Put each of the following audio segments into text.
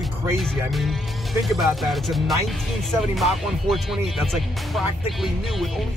Absolutely crazy. I mean, think about that. It's a 1970 Mach 1 428 that's like practically new with only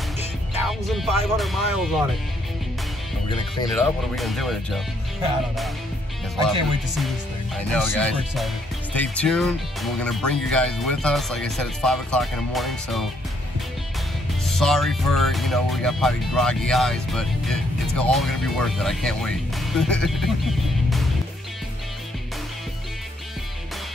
8,500 miles on it. Are we going to clean it up? What are we to do with it, Joe? I don't know. I can't wait to see this thing. I know, I'm super excited. Stay tuned. We're gonna bring you guys with us. Like I said, it's five o'clock in the morning, so sorry for you know we got probably groggy eyes, but it, it's all gonna be worth it. I can't wait.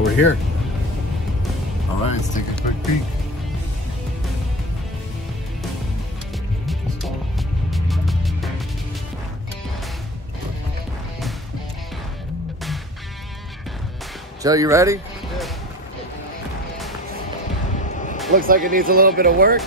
We're here. All right, let's take a quick peek. Joe, you ready? Yeah. Looks like it needs a little bit of work.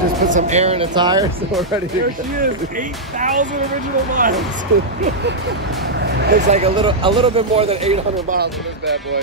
Just put some air in the tires and we're ready to There go. she is, 8,000 original miles. Looks like a little a little bit more than 800 miles for this bad boy.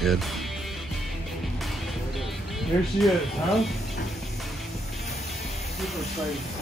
Good. There she is, huh? Super excited.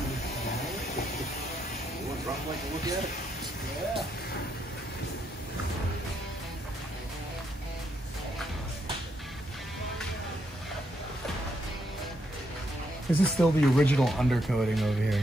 This is still the original undercoating over here.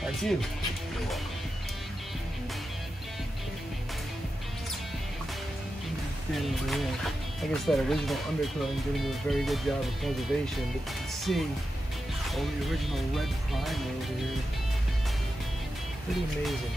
That's you. I guess that original undercoating didn't do a very good job of preservation, but you can see all the original red primer over here. Pretty amazing.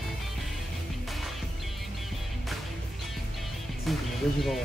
See the original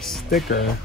sticker.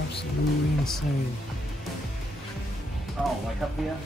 Absolutely insane. Oh, like up here?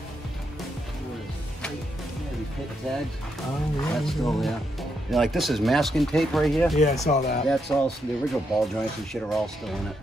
What is? Yeah, these paper tags. Oh yeah. That's still there. Yeah, like this is masking tape right here. Yeah, I saw that. That's all, the original ball joints and shit are all still in it.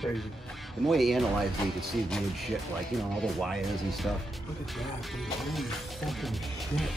Crazy. The more you analyze it, you can see weird shit, like, you know, all the wires and stuff. Look at that, dude. Holy fucking shit.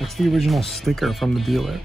That's the original sticker from the dealer.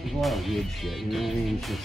There's a lot of weird shit, you know what I mean? It's just...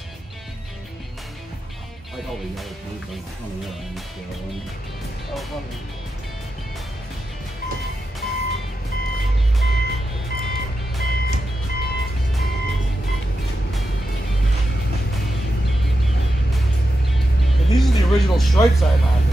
Like all the yellow things on, on the other end still. And, oh, funny. These are the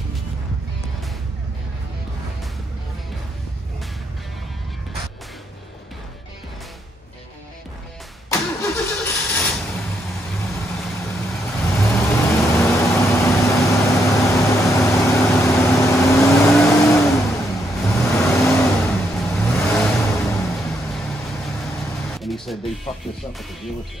said they fucked this up at the dealership.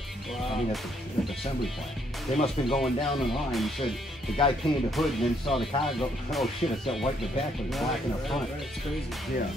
I mean, at the, at the assembly plant. They must have been going down the line. He said the guy came to hood and then saw the car go, oh shit, it's that white in the back with black in the front. It's crazy. Yeah.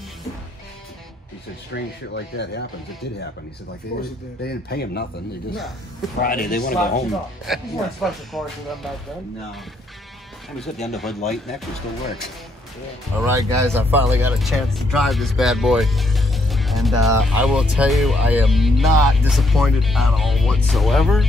He said strange shit like that happens. It did happen. He said like they, didn't, did. they didn't pay him nothing. They just No. Friday they want to go home. You weren't special cars for them back then. No. I was at the under hood light and actually still works. All right, guys, I finally got a chance to drive this bad boy. And uh, I will tell you, I am not disappointed at all whatsoever.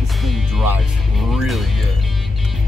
This thing drives really good.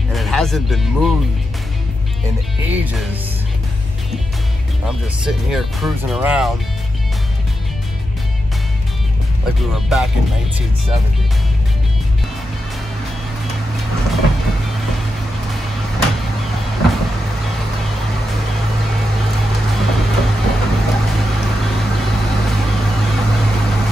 And it hasn't been moved in ages. I'm just sitting here cruising around like we were back in 1970.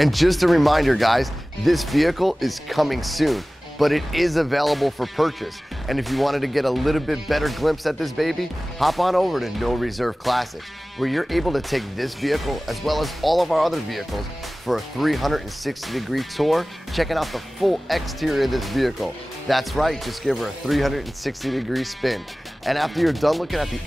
And just a reminder, guys, this vehicle is coming soon, but it is available for purchase. And if you wanted to get a little bit better glimpse at this baby, hop on over to No Reserve Classics, where you're able to take this vehicle as well as all of our other vehicles for a 360 degree tour, checking out the full exterior of this vehicle. That's right, just give her a 360 degree spin. And after you're done looking at the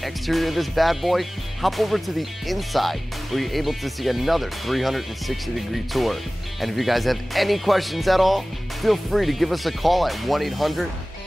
exterior of this bad boy, hop over to the inside where you're able to see another 360 degree tour. And if you guys have any questions at all, feel free to give us a call at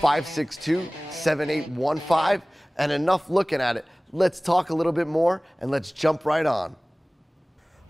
1-800-562-7815. And enough looking at it, let's talk a little bit more and let's jump right on.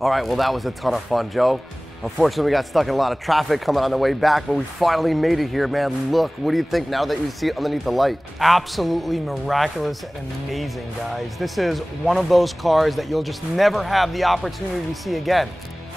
All right, well, that was a ton of fun, Joe. Unfortunately, we got stuck in a lot of traffic coming on the way back, but we finally made it here, man. Look, what do you think now that you see it underneath the light? Absolutely miraculous and amazing, guys. This is one of those cars that you'll just never have the opportunity to see again.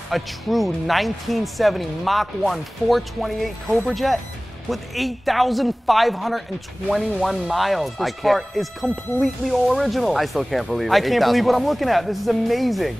A true 1970 Mach 1 428 Cobra Jet with 8,521 miles. This car is completely all original. I still can't believe it. I can't believe what I'm looking at. This is amazing.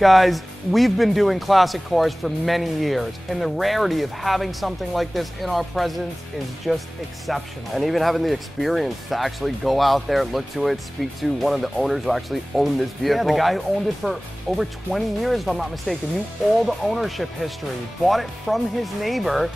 Guys, we've been doing classic cars for many years, and the rarity of having something like this in our presence is just exceptional. And even having the experience to actually go out there, look to it, speak to one of the owners who actually owned this vehicle. Yeah, the guy who owned it for over 20 years, if I'm not mistaken, knew all the ownership history, bought it from his neighbor,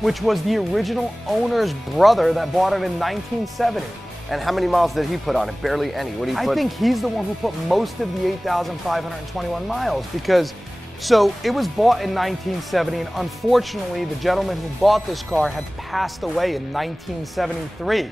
which was the original owner's brother that bought it in 1970. And how many miles did he put on it? Barely any. What do you I put? think he's the one who put most of the 8,521 miles because so it was bought in 1970 and unfortunately the gentleman who bought this car had passed away in 1973.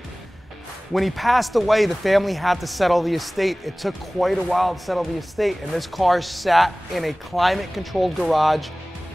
When he passed away, the family had to settle the estate. It took quite a while to settle the estate and this car sat in a climate controlled garage,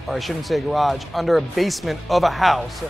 or I shouldn't say garage, under a basement of a house,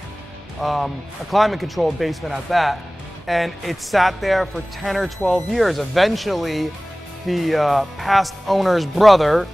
um, a climate controlled basement at that and it sat there for 10 or 12 years. Eventually, the uh, past owner's brother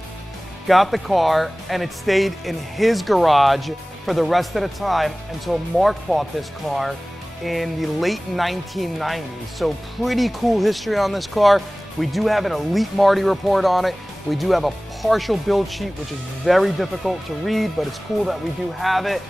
got the car and it stayed in his garage for the rest of the time until Mark bought this car in the late 1990s. So pretty cool history on this car. We do have an Elite Marti report on it. We do have a partial build sheet, which is very difficult to read, but it's cool that we do have it.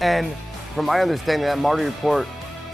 And from my understanding, that Marti report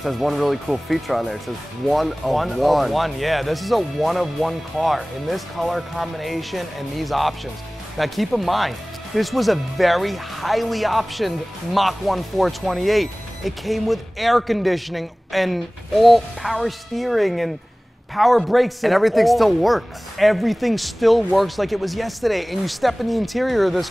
says one really cool feature on there. It says one of one. One of one, yeah. This is a one of one car in this color combination and these options. Now keep in mind, this was a very highly optioned Mach 1 428. It came with air conditioning and all power steering and power brakes. And, and everything all, still works. Everything still works like it was yesterday. And you step in the interior of this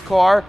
car,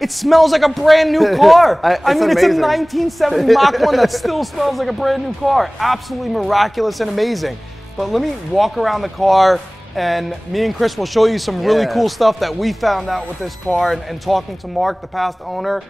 it smells like a brand new car. I, I mean, amazing. it's a 1970 Mach 1 that still smells like a brand new car. Absolutely miraculous and amazing. But let me walk around the car and me and Chris will show you some really yeah. cool stuff that we found out with this car and, and talking to Mark, the past owner,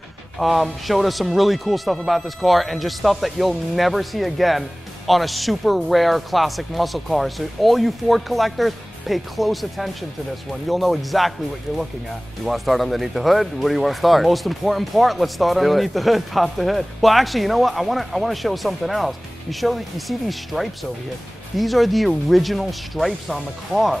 um, showed us some really cool stuff about this car and just stuff that you'll never see again on a super rare classic muscle car. So all you Ford collectors, pay close attention to this one. You'll know exactly what you're looking at. You want to start underneath the hood? Where do you want to start? The most important part. Let's start Let's underneath the hood. Pop the hood. Well, actually, you know what? I want to I want to show something else. You show that you see these stripes over here. These are the original stripes on the car.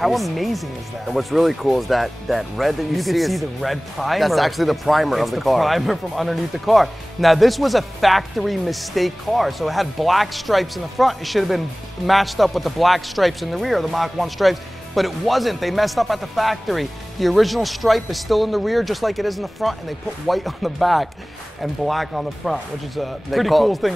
How amazing is that? And what's really cool is that that red that you, you see. You can see the red primer. That's actually the primer it's, of the, the car. primer from underneath the car. Now this was a factory mistake car, so it had black stripes in the front. It should have been matched up with the black stripes in the rear, the Mach 1 stripes but it wasn't. They messed up at the factory. The original stripe is still in the rear just like it is in the front, and they put white on the back and black on the front, which is a pretty cool thing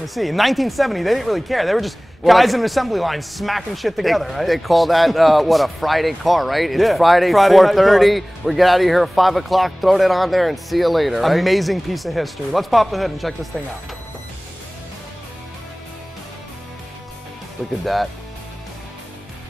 to see. In 1970, they didn't really care. They were just well, guys like, in an assembly line smacking shit together, they, right? They call that, uh, what, a Friday car, right? It's yeah, Friday, Friday 4.30. We get out of here at 5 o'clock, throw that on there, and see you later, right? Amazing piece of history. Let's pop the hood and check this thing out. Look at that.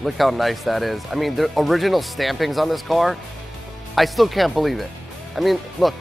Look how nice that is. I mean, the original stampings on this car, I still can't believe it. I mean, look,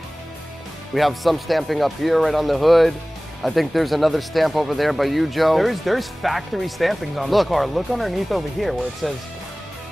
we have some stamping up here right on the hood. I think there's another stamp over there by you, Joe. There's there's factory stampings on Look. this car. Look underneath over here where it says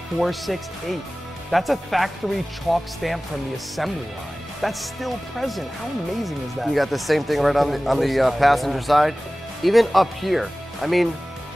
468. That's a factory chalk stamp from the assembly line. That's still present. How amazing is that? You got the same thing right on the, on the uh, passenger yeah. side. Even up here, I mean,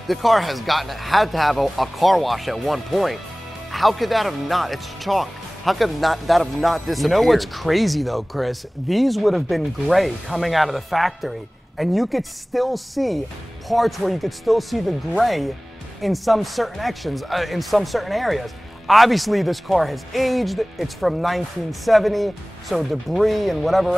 the car has gotten had to have a, a car wash at one point. How could that have not? It's chalk. How could not that have not disappeared? You know what's crazy though, Chris? These would have been gray coming out of the factory, and you could still see parts where you could still see the gray in some certain actions, uh, in some certain areas. Obviously, this car has aged. It's from 1970, so debris and whatever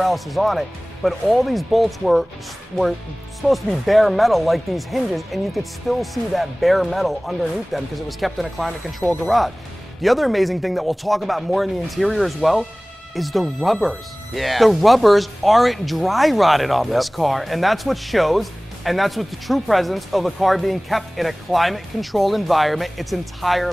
else is on it. But all these bolts were were supposed to be bare metal, like these hinges, and you could still see that bare metal underneath them because it was kept in a climate control garage. The other amazing thing that we'll talk about more in the interior as well is the rubbers. Yeah. The rubbers aren't dry rotted on this car, and that's what shows, and that's what the true presence of the car being kept in a climate controlled environment its entire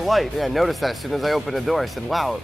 life. Yeah, I noticed that as soon as I opened the door, I said, "Wow,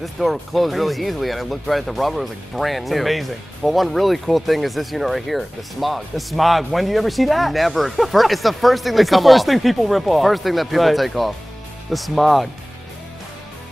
this door closed really easily." And I looked right at the rubber; it was like brand new. amazing. But one really cool thing is this unit right here, the smog. The smog. When do you ever see that? Never. It's the first thing that It's the first off. thing people rip off. First thing that people Right. take off. The smog.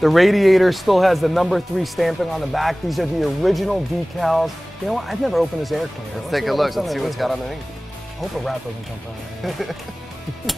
The radiator still has the number three stamping on the back. These are the original decals. You know what? I've never opened this air cleaner. Let's take a look. Let's see what's got underneath. I hope a rat doesn't jump out. Right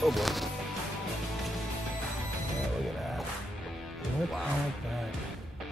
oh boy. Yeah, look at that. Look at that.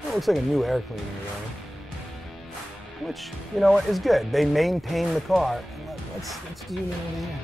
That looks like a new air cleaner, though. Which, you know what, is good. They maintain the car. Let- Let's, let's zoom in over here.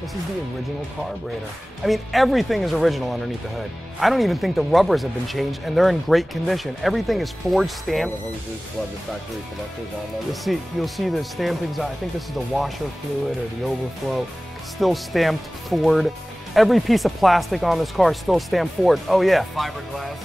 This is the original carburetor. I mean, everything is original underneath the hood. I don't even think the rubbers have been changed, and they're in great condition. Everything is forged stamped. hoses, flood the factory connectors on them. You'll see, you'll see the stampings. I think this is the washer fluid or the overflow. Still stamped Ford. Every piece of plastic on this car is still stamped Ford. Oh yeah, Fiberglass.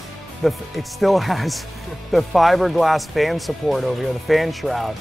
the, it still has the fiberglass fan support over here, the fan shroud.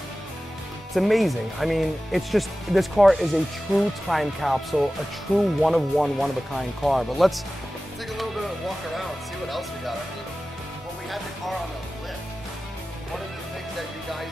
It's amazing. I mean, it's just this car is a true time capsule, a true one of one, one of a kind car. But let's Let's take a little bit of a walk around, see what else we got. I mean, when we had the car on the lift, one of the things that you guys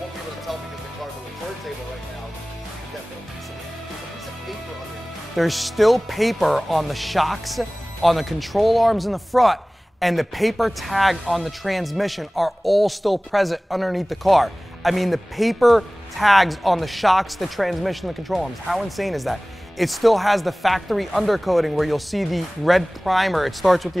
won't be able to tell because the car's on the turntable right now is that little piece of, a piece of paper underneath. There's still paper on the shocks, on the control arms in the front, and the paper tag on the transmission are all still present underneath the car. I mean, the paper tags on the shocks, the transmission, the control arms. How insane is that? It still has the factory undercoating where you'll see the red primer. It starts with the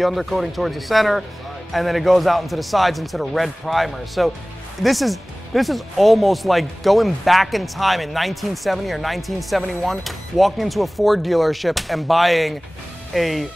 undercoating towards the center, and then it goes out into the sides into the red primer. So this is this is almost like going back in time in 1970 or 1971, walking into a Ford dealership and buying a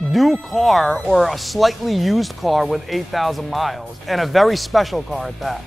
new car or a slightly used car with 8,000 miles and a very special car at that.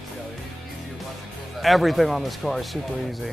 Everything on this car is super easy.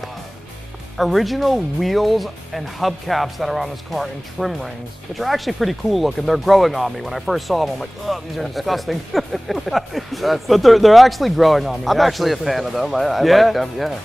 Original wheels and hubcaps that are on this car and trim rings, which are actually pretty cool looking. They're growing on me. When I first saw them, I'm like, oh, these are disgusting. But they're, they're actually growing on me. I'm They actually a fan of them. I, I Yeah? like them. Yeah.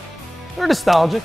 They're nostalgic.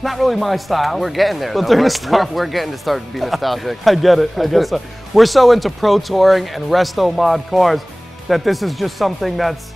Not really my style. We're getting there. But though. they're we're, nostalgic. we're, we're getting to start being nostalgic. I get it. I guess so. We're so into pro touring and resto mod cars that this is just something that's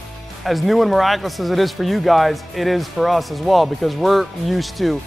as new and miraculous as it is for you guys, it is for us as well because we're used to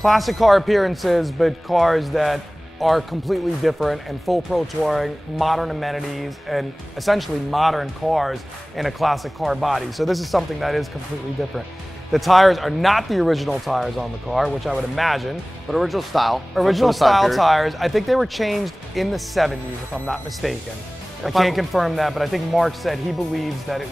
classic car appearances, but cars that are completely different and full pro touring, modern amenities, and essentially modern cars in a classic car body. So this is something that is completely different. The tires are not the original tires on the car, which I would imagine. But original style. Original from the time style period. tires. I think they were changed in the 70s, if I'm not mistaken. I If I'm- can't confirm that, but I think Mark said he believes that it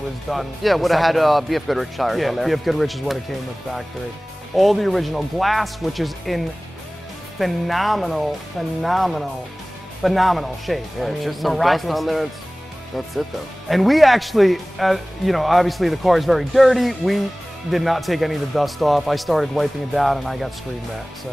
was done. Yeah, would have had uh, BF Goodrich tires yeah, on there. BF Goodrich is what it came with factory. All the original glass, which is in phenomenal, phenomenal, phenomenal shape. yeah, I mean, just some dust on there. That's it though. And we actually, uh, you know, obviously the car is very dirty. We did not take any of the dust off. I started wiping it down and I got screamed at, so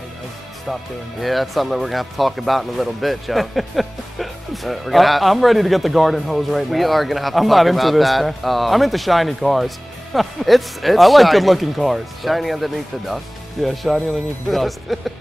I, I stopped doing that. Yeah, that's something that we're gonna have to talk about in a little bit, Joe. I, I'm ready to get the garden hose right now. We are gonna have to I'm talk not into about this, that. Um, I'm into shiny cars. it's, it's I like shiny. good-looking cars. so- Shiny underneath the dust. Yeah, shiny underneath the dust.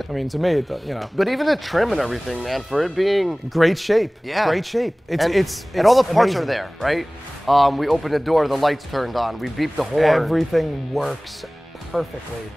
I mean, to me, it, you know, But even the trim and everything, man, for it being great shape. Yeah. great shape. It's and, it's, and all the parts are there, right? Um, we opened the door, the lights turned on, we beeped the horn. Everything works perfectly.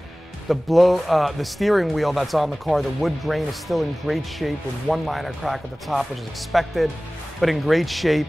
The blow, uh, the steering wheel that's on the car, the wood grain is still in great shape with one minor crack at the top, which is expected, but in great shape.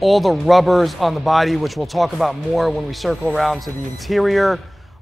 All the rubbers on the body, which we'll talk about more when we circle around to the interior,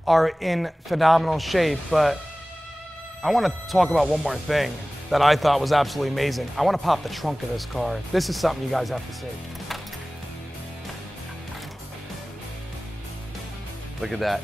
are in phenomenal shape. But I want to talk about one more thing that I thought was absolutely amazing. I want to pop the trunk of this car. This is something you guys have to see. Look at that.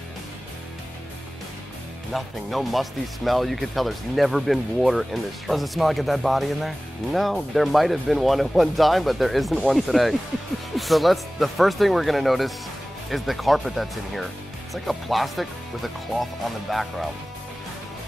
Nothing, no musty smell. You can tell there's never been water in this truck. Does it smell like a dead body in there? No, there might have been one at one time, but there isn't one today. so let's, the first thing we're gonna notice is the carpet that's in here. It's like a plastic with a cloth on the background.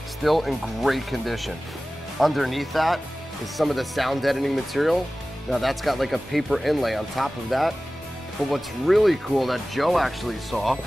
Still in great condition. Underneath that is some of the sound deadening material. Now that's got like a paper inlay on top of that. But what's really cool that Joe actually saw,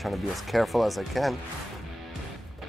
trying to be as careful as I can,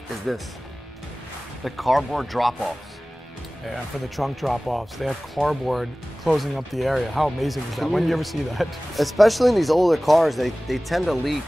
is this. The cardboard drop-offs. Yeah, for the trunk drop-offs. They have cardboard closing up the area. How amazing is that? When do you ever see that? Especially in these older cars, they, they tend to leak.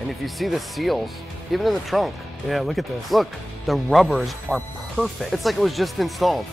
And if you see the seals, even in the trunk, Yeah, look at this. look, The rubbers are perfect. it's like it was just installed.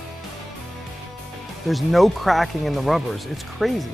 There's no cracking in the rubbers. It's crazy.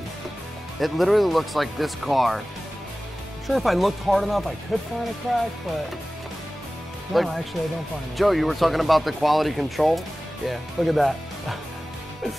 It literally looks like this car. I'm sure if I looked hard enough, I could find a crack, but no, Like- actually, I don't find it. Joe, you were talking about the quality control. Yeah, look at that.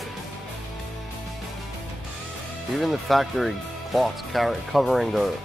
Even the factory cloths covering the,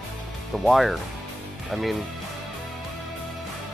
the wire. I mean,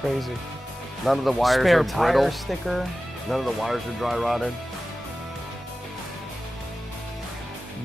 Crazy. none of the wires Spare are tire brittle. sticker, None of the wires are dry rotted.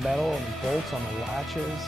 metal and bolts on the latches.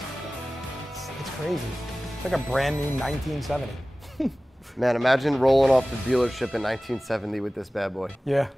It's, it's crazy. It's like a brand new 1970. Man, imagine rolling off the dealership in 1970 with this bad boy. Yeah.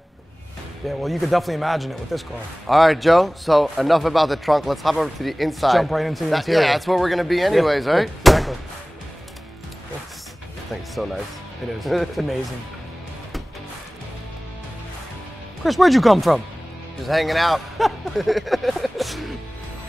Yeah, well, you could definitely imagine it with this car. All right, Joe. So enough about the trunk. Let's hop over to the inside. Jump right into the That- interior. Yeah, that's where we're gonna be anyways, Yeah, right? Exactly. Think it's so nice. it is. It's amazing. Chris, where'd you come from? Just hanging out.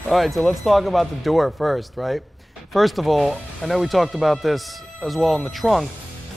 All right, so let's talk about the door first, right? First of all, I know we talked about this as well in the trunk,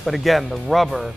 but again, the rubber,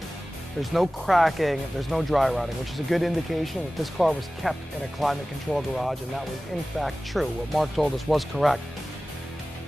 there's no cracking, there's no dry rotting, which is a good indication that this car was kept in a climate control garage, and that was in fact true. What Mark told us was correct.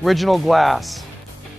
Original glass.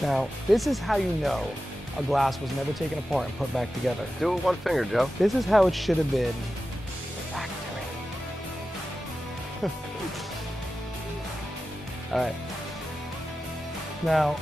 Now, this is how you know a glass was never taken apart and put back together. Do it with one finger, Joe. This is how it should have been factory. All right. Now,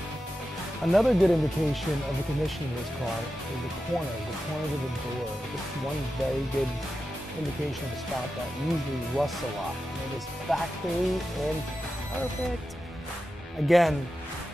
another good indication of the condition of this car is the corner, the corners of the door. Is one very good indication of a spot that usually rusts a lot. And it is factory and perfect. Again,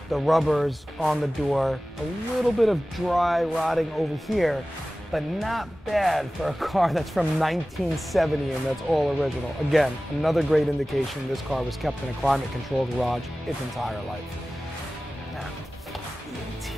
the rubbers on the door, a little bit of dry rotting over here, but not bad for a car that's from 1970 and that's all original. Again, another great indication this car was kept in a climate controlled garage its entire life.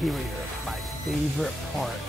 Interior, my favorite part.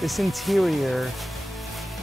This interior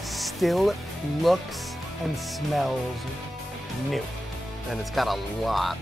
still looks and smells new. And it's got a lot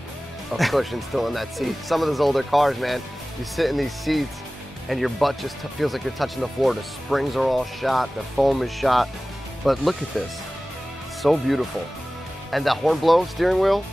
of cushion still in that seat. Some of those older cars, man, you sit in these seats and your butt just feels like you're touching the floor. The springs are all shot, the foam is shot. But look at this. So beautiful. And that horn blow steering wheel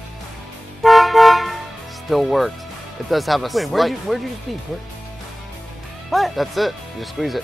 still works. It does have a Wait, slight. where'd you, where'd you just beep? Where- What? That's it. You just squeeze it.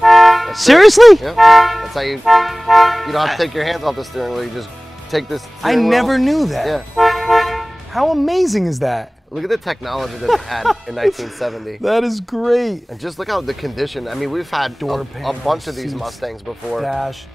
That's it. Seriously? Yeah. That's how you. You don't have to take your hands off the steering wheel. You just take this. I steering wheel. never knew that. Yeah. How amazing is that? Look at the technology that they had in 1970. That is great. And just look how the condition. I mean, we've had Door a, a bunch of these seats, Mustangs before. Dash,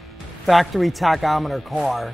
factory tachometer car,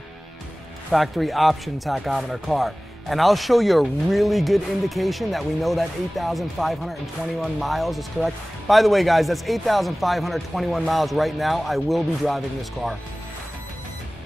factory option tachometer car. And I'll show you a really good indication that we know that 8,521 miles is correct. By the way, guys, that's 8,521 miles right now. I will be driving this car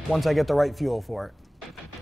once I get the right fuel for it.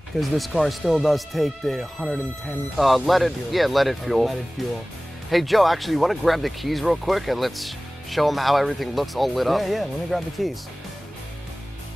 Because this car still does take the 110 Uh, leaded, fuel. yeah, leaded fuel. Leaded fuel. Hey, Joe, actually, you want to grab the keys real quick and let's show them how everything looks all lit up? Yeah, yeah, let me grab the keys.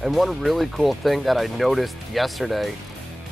And one really cool thing that I noticed yesterday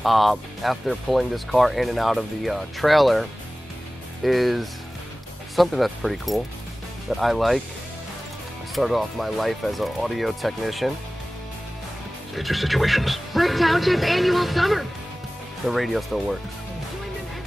uh, after pulling this car in and out of the uh, trailer is something that's pretty cool that I like. I started off my life as an audio technician. Major situations. Brick Township's annual summer. The radio still works.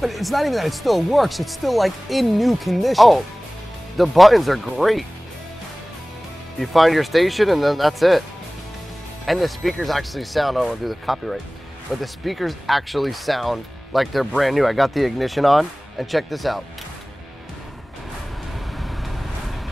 But it's not even that it still works, it's still like in new condition. Oh, the buttons are great. You find your station and then that's it. And the speakers actually sound, I don't want to do the copyright, but the speakers actually sound like they're brand new. I got the ignition on and check this out.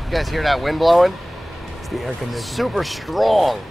You guys hear that wind blowing? It's the air conditioning. Super strong.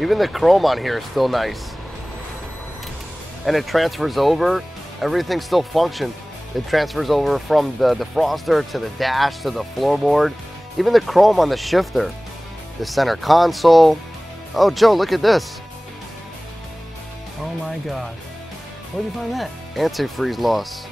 Even the chrome on here is still nice. And it transfers over. Everything still functions. It transfers over from the defroster to the dash to the floorboard. Even the chrome on the shifter. The center console. Oh, Joe, look at this. Oh my God. Where'd you find that? Antifreeze loss.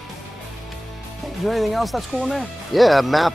Is there anything else that's cool in there? Yeah, a map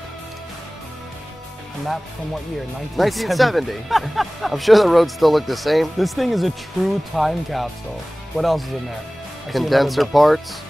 A map from what year? 1970. 1970. I'm sure the roads still look the same. This thing is a true time capsule. What else is in there? I Condenser parts.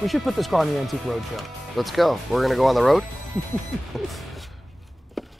We should put this car on the Antique Roadshow. Let's go. We're gonna go on the road.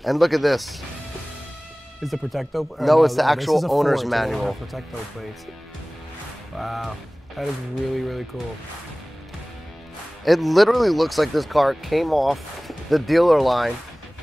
and look at this. Is the Protecto? or No, it's the actual owner's Ford, so they don't manual. Protecto plates. Wow, that is really really cool. It literally looks like this car came off the dealer line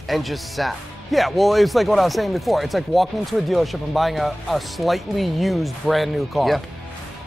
and just sat. Yeah, well, it's like what I was saying before. It's like walking into a dealership and buying a, a slightly used brand new car. Yeah.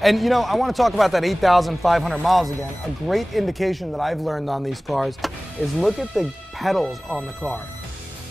And you know, I want to talk about that 8,500 miles again. A great indication that I've learned on these cars is look at the pedals on the car.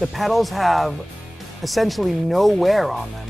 The pedals have essentially no wear on them,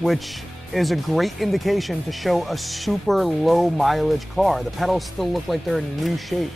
which is a great indication to show a super low mileage car. The pedals still look like they're in new shape.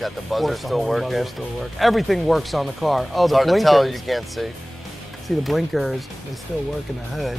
Got the buzzer still working. buzzers still work. Everything works on the car. Oh, It's the hard to blinkers. tell, you can't see. See the blinkers, they still work in the hood.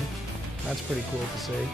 That's pretty cool to see.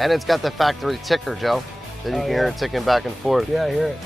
And it's got the factory ticker, Joe. That you Oh, can hear it ticking back and forth. Yeah, I hear it.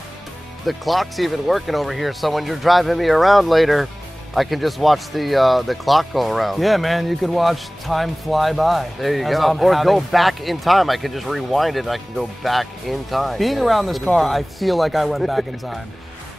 The clock's even working over here, so when you're driving me around later, I can just watch the uh, the clock go around. Yeah, man, you could watch time fly by. There you go. I'm Or go fun. back in time. I can just rewind it and I can go back in time. Being Yeah, around this car. I feel like I went back in time.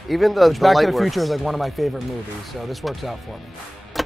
even the, Which the Back to the works. Future is like one of my favorite movies, so this works out for me.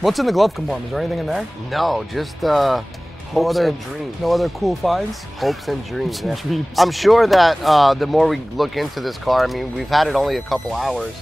What's in the glove compartment? Is there anything in there? No, just uh, No hopes other, and dreams. no other cool finds? hopes and dreams. and man. dreams. I'm sure that uh, the more we look into this car, I mean, we've had it only a couple hours,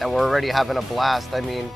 and we're already having a blast. I mean,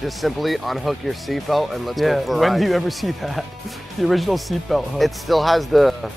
just simply unhook your seatbelt and let's yeah. go for a When ride. do you ever see that? the original seatbelt hook. It still has the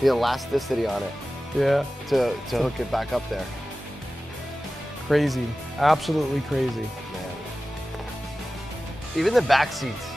the elasticity on it yeah. to, to hook it back up there. Crazy. Absolutely crazy. Man. Even the back seats.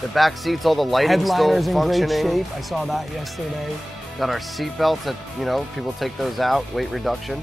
The back seats, all the lighting still Headliner's in great shape. I saw that yesterday. Got our seat belts that, you know, people take those out, weight reduction.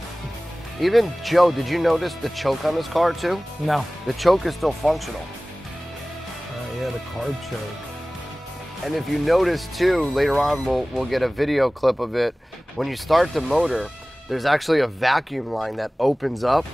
Even Joe, did you notice the choke on this car too? No. The choke is still functional. Uh, yeah, the carb choke. And if you notice too, later on we'll, we'll get a video clip of it. When you start the motor, there's actually a vacuum line that opens up.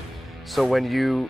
So when you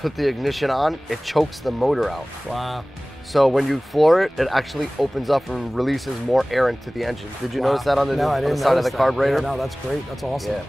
put the ignition on, it chokes the motor out. Wow. So when you floor it, it actually opens up and releases more air into the engine. Did you Wow. notice that on the, no, on the side of the that. carburetor? Yeah, no, that's great. That's awesome. Yeah.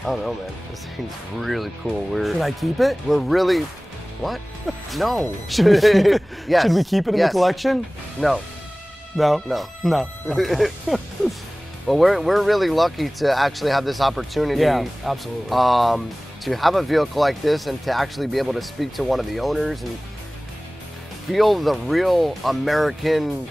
I don't know, man. This thing's really cool. We're Should I keep it? we're really what? No. Should we keep it? yes. Should we keep it in yes. the collection? No. No. No. No. Well, we're, we're really lucky to actually have this opportunity yeah, absolutely. um, to have a vehicle like this and to actually be able to speak to one of the owners and feel the real American,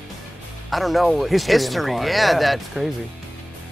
I don't know, history. history. car. Yeah, that's crazy.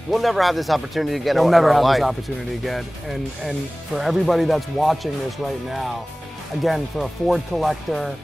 we'll never have this opportunity again We'll never have life. this opportunity again. And and for everybody that's watching this right now, again, for a Ford collector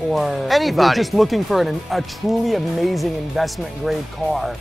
or Anybody. just looking for an, a truly amazing investment grade car,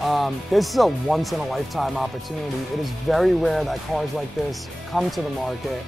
um, this is a once in a lifetime opportunity. It is very rare that cars like this come to the market.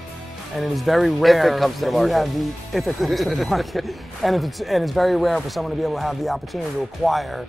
And it is very rare comes to that the you market. have the if it comes to the market, and if it's and it's very rare for someone to be able to have the opportunity to acquire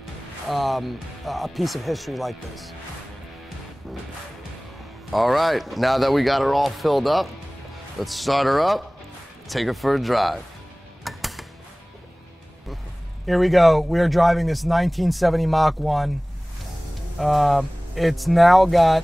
um, a piece of history like this. All right, now that we got her all filled up, let's start her up, take her for a drive. Here we go. We are driving this 1970 Mach 1. Um, it's now got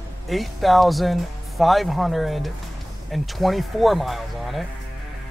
8,524 miles on it.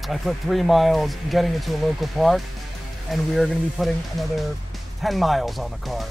I put three miles getting it to a local park, and we are going to be putting another 10 miles on the car.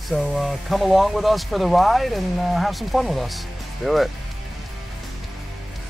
So uh, come along with us for the ride and uh, have some fun with us. Do it.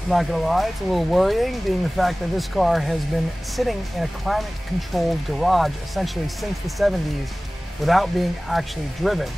I'm not gonna lie, it's a little worrying, being the fact that this car has been sitting in a climate-controlled garage essentially since the 70s without being actually driven.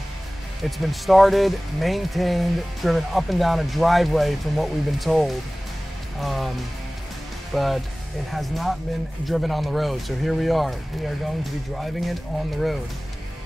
It's been started, maintained, driven up and down a driveway from what we've been told. Um, but it has not been driven on the road. So here we are. We are going to be driving it on the road.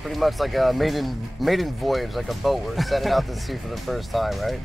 Pretty much like a maiden maiden voyage, like a boat. We're setting out to sea for the first time, right?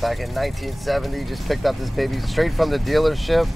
Back in 1970, just picked up this baby straight from the dealership,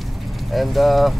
and uh,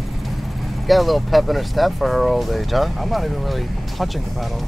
got a little pep in her step for her old age, huh? I'm not even really touching the pedal.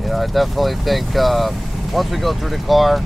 You know, I definitely think uh, once we go through the car,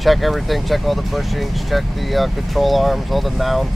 check everything, check all the bushings, check the uh, control arms, all the mounts,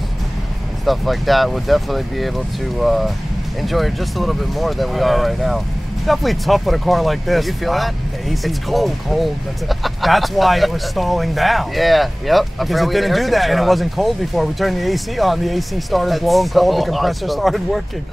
and stuff like that, we'll definitely be able to uh, enjoy it just a little bit more than we are right now. Definitely tough with a car like this. you feel that? The AC It's cold. cold. That's it. That's why it was stalling down. Yeah, yep. I Because it didn't do that and it wasn't cold before. We turned the AC on, the AC started That's blowing so cold, the compressor awesome. started working.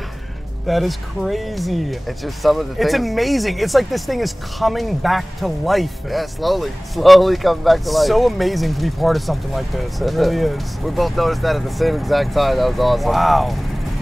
That is crazy. It's just some of the It's things. amazing. It's like this thing is coming back to life. Yeah, slowly, slowly coming back to life. So amazing to be part of something like this. It really is. we both noticed that at the same exact time. That was awesome. Wow.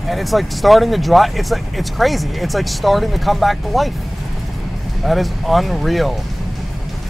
And it's like starting to dry. It's like it's crazy. It's like starting to come back to life. That is unreal.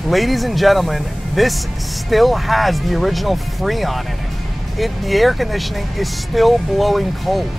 Ladies and gentlemen, this still has the original Freon in it. It the air conditioning is still blowing cold.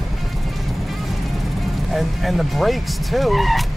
And and the brakes too.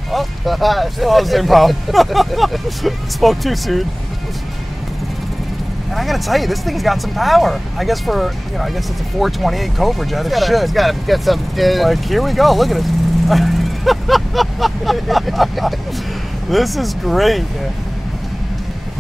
Oh, still has the same problem. Spoke too soon. And I gotta tell you, this thing's got some power. I guess for you know, I guess it's a 428 Cobra Jet. It Gotta- should. It's got to get some. Uh, Like, here we go. Look at this. this is great.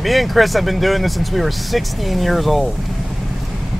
Me and Chris have been doing this since we were 16 years old.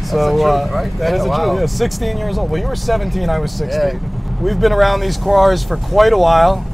So the truth, uh, right? that Yeah, is the wow. truth. Yeah, 16 years old. Well, you were 17. I was 16. Yeah. We've been around these cars for quite a while,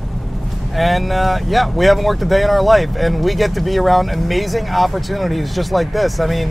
and uh, yeah, we haven't worked a day in our life, and we get to be around amazing opportunities just like this. I mean,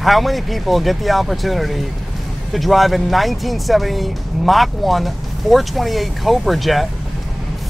how many people get the opportunity to drive a 1970 Mach 1 428 Cobra Jet,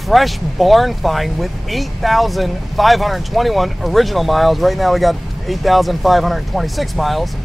fresh barn find with 8,521 original miles. Right now we got 8,526 miles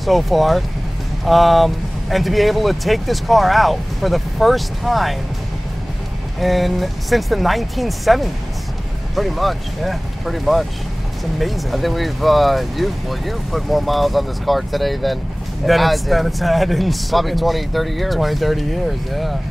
so far. Um, and to be able to take this car out for the first time in since the 1970s. pretty much. Yeah, Pretty much. it's amazing. I think we've uh, you well you put more miles on this car today than it has it's, that in it's had in probably in 20, 30 years. 20, 30 years, yeah.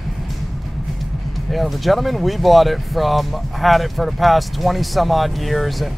Yeah, the gentleman we bought it from had it for the past 20 some odd years. And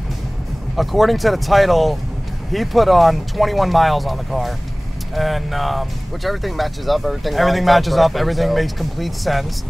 according to the title, he put on 21 miles on the car. And um, Which everything matches up. Everything. everything matches up, perfectly, everything so- makes complete sense.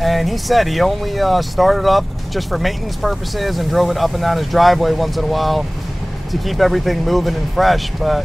And he said he only uh, started up just for maintenance purposes and drove it up and down his driveway once in a while to keep everything moving and fresh. But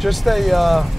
just a uh,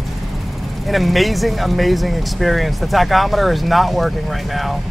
an amazing, amazing experience. The tachometer is not working right now.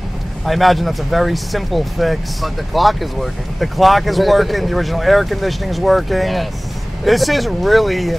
I imagine that's a very simple fix. But the clock is working. The clock is working. the original air conditioning is working. Yes. This is really,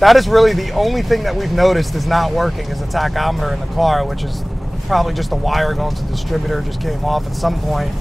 that is really the only thing that we've noticed is not working is the tachometer in the car, which is probably just a wire going to the distributor just came off at some point.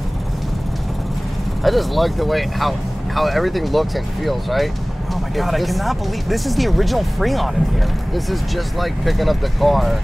I just like the way how how everything looks and feels. Right. Oh my god, I cannot believe this is the original Freon in here. This is just like picking up the car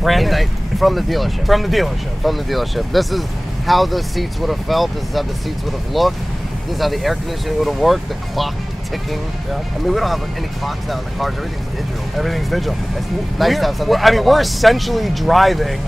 Brand a- from the dealership. from the dealership. from the dealership. This is how the seats would have felt. This is how the seats would have looked. This is how the air conditioning would have worked. The clock ticking. Yeah. I mean, we don't have any clocks now in the cars. Everything's digital. Everything's digital. It's nice We're- to have something. I mean, we're essentially driving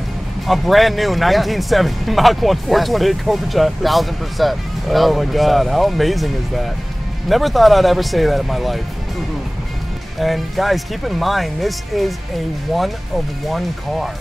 a brand new 1970 Mach 1 428 Cobra Jet. thousand percent. Oh my. God, how amazing is that? Never thought I'd ever say that in my life. Mm-hmm. And guys, keep in mind, this is a one of one car.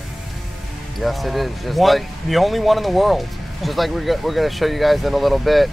Yes, it is. Just one, like the only one in the world. just like we're go- we're gonna show you guys in a little bit.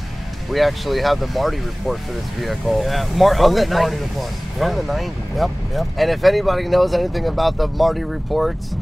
We actually have the Marti report for this vehicle. Yeah, Mar- From the elite Marti 90s. report. From Yeah. the '90s. Yep, yep. And if anybody knows anything about the Marti reports,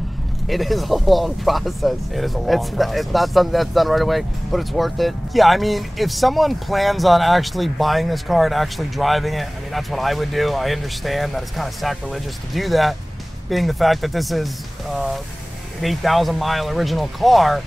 it is a long process. It is a long it's Not, it's not something that's done right away, but it's worth it. Yeah, I mean, if someone plans on actually buying this car and actually driving it, I mean, that's what I would do. I understand that it's kind of sacrilegious to do that, being the fact that this is uh, an 8,000 mile original car,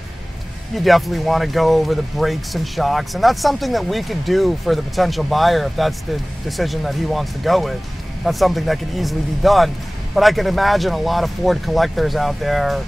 you definitely want to go over the brakes and shocks. And that's something that we could do for the potential buyer if that's the decision that he wants to go with. That's something that could easily be done. But I can imagine a lot of Ford collectors out there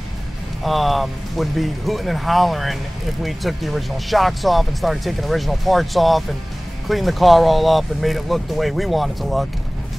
um, would be hooting and hollering if we took the original shocks off and started taking original parts off and cleaned the car all up and made it look the way we want it to look.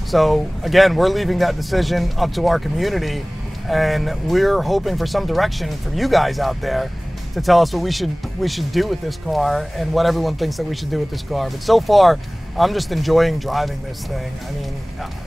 So again, we're leaving that decision up to our community, and we're hoping for some direction from you guys out there to tell us what we should we should do with this car and what everyone thinks that we should do with this car. But so far, I'm just enjoying driving this thing. I mean,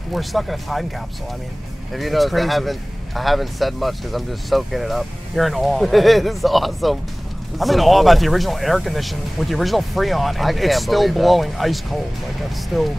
we're stuck in a time capsule. I mean, If you it's notice, I haven't I haven't said much because I'm just soaking it up. You're in awe. Right? this is awesome. This I'm is in so awe about the original air condition with the original Freon, I and it's still believe that. blowing ice cold. Like that's still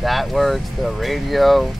That works. The radio.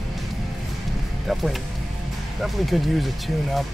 definitely definitely could use a tune up.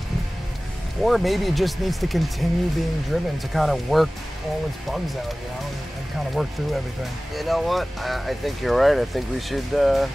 Or maybe it just needs to continue being driven to kind of work all its bugs out, you know, and, and kind of work through everything. You know what? I, I think you're right. I think we should. Uh,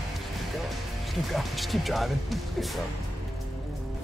Just keep going, just keep driving.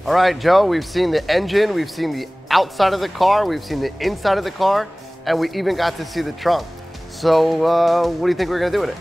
All right, Joe. We've seen the engine. We've seen the outside of the car. We've seen the inside of the car, and we even got to see the trunk. So, uh, what do you think we're gonna do with it?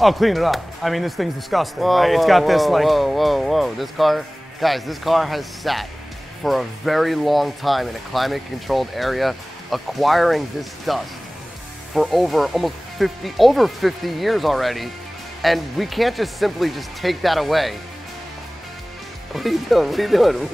I'll clean it up. I mean, this thing's disgusting, Whoa, right? It's whoa, got this whoa, like Whoa, whoa, whoa! This car, guys, this car has sat for a very long time in a climate-controlled area, acquiring this dust for over almost 50, over 50 years already, and we can't just simply just take that away. What are you doing? What are you doing?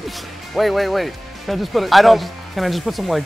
Wait, wait, wait. Can I just put it? I don't- just, can I just put some like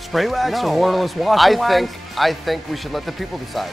spray wax No, or waterless wash? I wax? think I think we should let the people decide.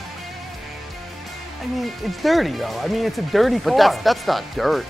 I mean, it's dirty though. I mean, it's a dirty But car. that's that's not dirt.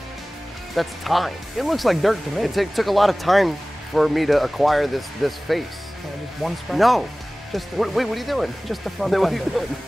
That's time. it looks like dirt to me. It took a lot of time for me to acquire this this face. I just one spray. No. just the, Wait, what are you doing? just the front what are you doing?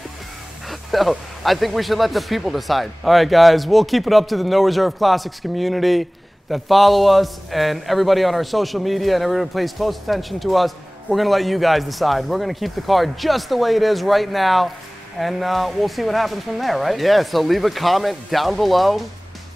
No, I think we should let the people decide. All right, guys, we'll keep it up to the No Reserve Classics community that follow us and everybody on our social media and everybody who pays close attention to us. We're going to let you guys decide. We're going to keep the car just the way it is right now, and uh, we'll see what happens from there, right? Yeah, so leave a comment down below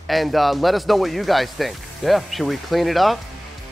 and uh, let us know what you guys think. Yeah. Should we clean it up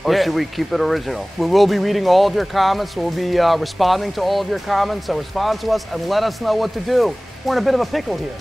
or Yeah. should we keep it original? We will be reading all of your comments. We'll be uh, responding to all of your comments. So respond to us and let us know what to do. We're in a bit of a pickle here.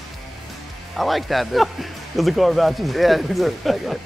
I like that. dude. Because the car matches. yeah, it's good. I it.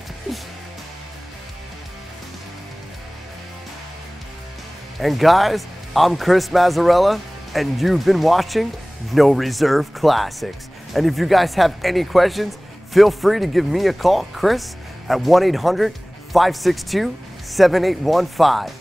And guys, I'm Chris Mazzarella, and you've been watching No Reserve Classics. And if you guys have any questions, feel free to give me a call, Chris, at 1 800 562 7815.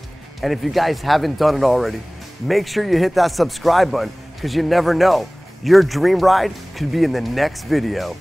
And if you guys haven't done it already, make sure you hit that subscribe button because you never know. Your dream ride could be in the next video.